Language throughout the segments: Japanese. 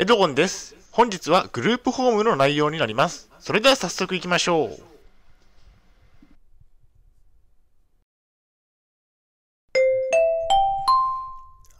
エドゴンです。本日はグループホームの内容になります。それでは早速行きましょう。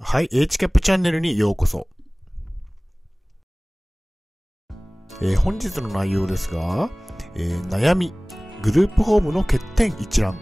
はい、H キャップチャンネルにようこそ。えー本日の内容ですが、えー悩み、グループホームの欠点一覧、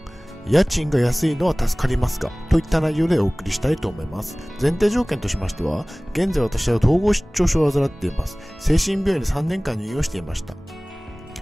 家賃が安いのは助かりますが、といった内容でお送りしたいと思います。前提条件としましては、現在私は統合失調症を患っています。精神病院に3年間入院をしていました。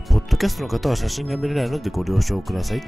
ポッドキャストの方は写真が見れないのでご了承ください。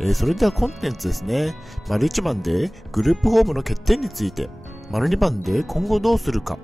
えーそれではコンテンツですね。丸1番でグループホームの欠点について。丸2番で今後どうするか。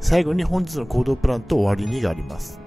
最後に本日の行動プランと終わりにがあります。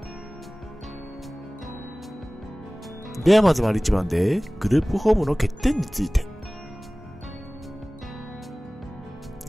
ではまず丸1番でグループホームの欠点について。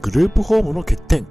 グループホームの欠点。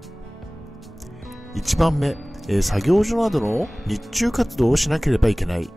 1番目、えー作業所などの日中活動をしなければいけない。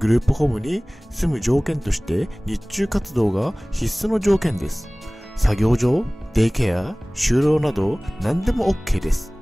グループホームに住む条件として日中活動が必須の条件です。作業所、デイケア、就労など何でも OK です。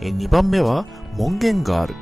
え2番目は門限がある。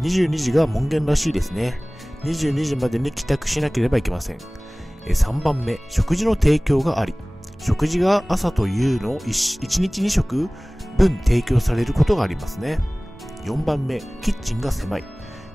22時が門限らしいですね。22時までに帰宅しなければいけません。3番目、食事の提供があり。食事が朝と夕の 1, 1日2食分提供されることがありますね。4番目、キッチンが狭い。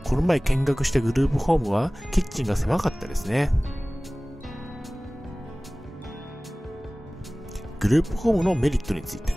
この前見学したグループホームはキッチンが狭かったですね。グループホームのメリットについて。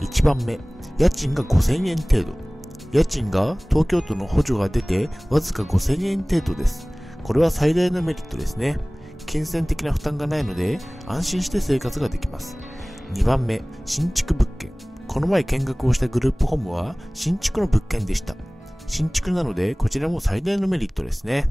1番目、家賃が5000円程度。家賃が東京都の補助が出てわずか5000円程度です。これは最大のメリットですね。金銭的な負担がないので安心して生活ができます。2番目、新築物件。この前見学をしたグループホームは新築の物件でした。新築なのでこちらも最大のメリットですね。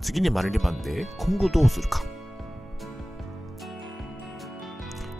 次に丸2番で今後どうするか。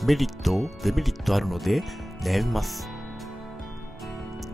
メリット、デメリットあるので悩みます。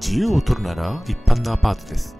自由を取るなら一般のアパートです。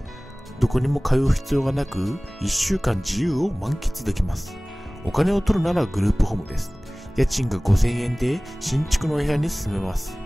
どこにも通う必要がなく、1週間自由を満喫できます。お金を取るならグループホームです。家賃が5000円で新築のお部屋に住めます。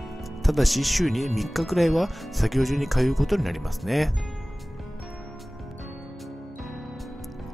ただし週に3日くらいは作業所に通うことになりますね。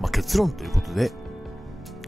まあ、結論ということで、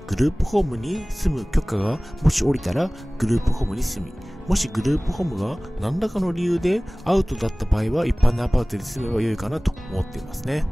グループホームに住む許可がもし下りたらグループホームに住み、もしグループホームが何らかの理由でアウトだった場合は一般のアパートに住めば良いかなと思っていますね。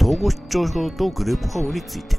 統合失調症とグループホームについて。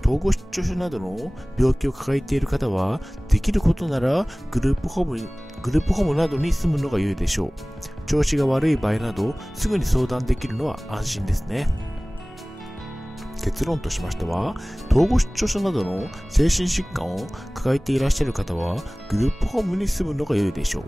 統合失調症などの病気を抱えている方は、できることならグループホーム、グループホームなどに住むのが良いでしょう。調子が悪い場合など、すぐに相談できるのは安心ですね。結論としましては、統合失調症などの精神疾患を抱えていらっしゃる方は、グループホームに住むのが良いでしょう。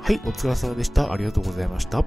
はい、お疲れ様でした。ありがとうございました。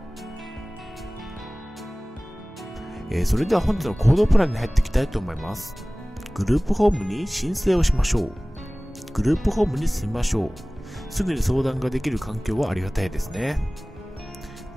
えーそれでは本日の行動プランに入っていきたいと思います。グループホームに申請をしましょう。グループホームに住みましょう。すぐに相談ができる環境はありがたいですね。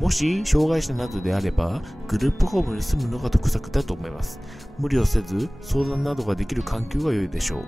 もし、障害者などであれば、グループホームに住むのが得策だと思います。無理をせず、相談などができる環境が良いでしょう。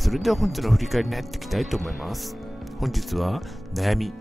それでは本日の振り返りに入っていきたいと思います。本日は、悩み、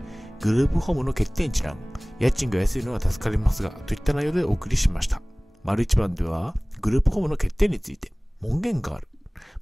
グループホームの欠点一覧、家賃が安いのは助かりますが、といった内容でお送りしました。丸1番では、グループホームの欠点について、門限がある。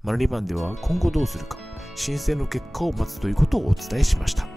丸2番では、今後どうするか、申請の結果を待つということをお伝えしました。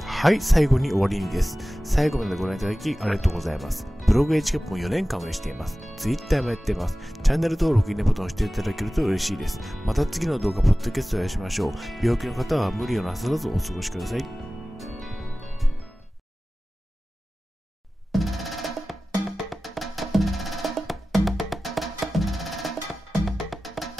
はい、最後に終わりにです。最後までご覧いただきありがとうございます。ブログ h キャップも4年間運営しています。Twitter もやっています。チャンネル登録、いいねボタンを押していただけると嬉しいです。また次の動画、ポッドキャストをお会いしましょう。病気の方は無理をなさらずお過ごしください。